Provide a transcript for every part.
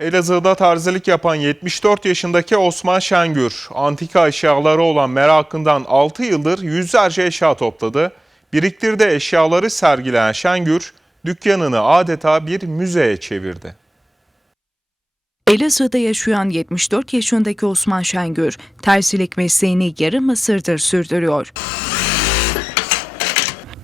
Elazığ'da terzilik yapan 74 yaşındaki Osman Şengür, antika eşyaları olan merakından 6 yıldır yüzlerce eşya topladı. Biriktirdiği eşyaları sergileyen Şengür, dükkanını adeta bir müzeye çevirdi. Elazığ'da yaşayan 74 yaşındaki Osman Şengür, terzilik mesleğini yarım asırdır sürdürüyor.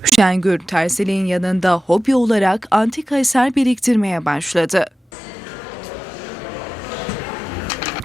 Şengür, terziliğin yanında hobi olarak antika eser biriktirmeye başladı.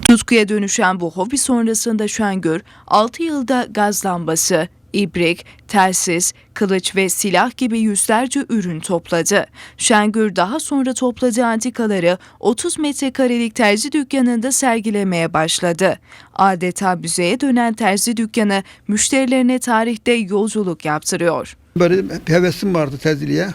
Tutkuya dönüşen bu hobi sonrasında Şengür, 6 yılda gaz lambası, ibrik, telsiz, kılıç ve silah gibi yüzlerce ürün topladı. Şengür daha sonra topladığı antikaları 30 metrekarelik terzi dükkanında sergilemeye başladı. Adeta müzeye dönen terzi dükkanı müşterilerine tarihte yolculuk yaptırıyor. Böyle bir hevesim vardı terziliğe.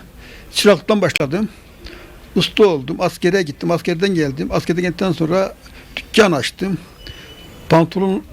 Çıraktan başladım. Usta oldum. Askere gittim. Askerden geldim. Askerden geldikten sonra dükkan açtım. Pantolon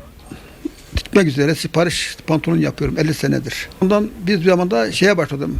dikmek üzere sipariş pantolon yapıyorum 50 senedir. Ondan bir zamanda şeye başladım.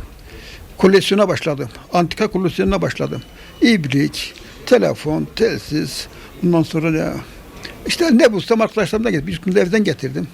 Koleksiyona başladım. Antika koleksiyonuna başladım. İbrik, telefon, telsiz. Ondan sonra ne? İşte ne bulsam arkadaşlarımdan getirdim. Bir gün de evden getirdim.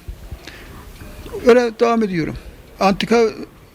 Öyle devam ediyorum. Antika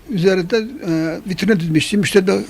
üzerinde e, vitrine dizmişim. Müşteri de e,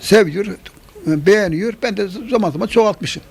seviyor, e, beğeniyor. Ben de zaman zaman çoğaltmışım.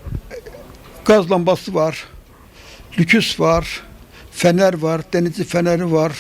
Gaz lambası var, lüküs var, fener var, denizci feneri var,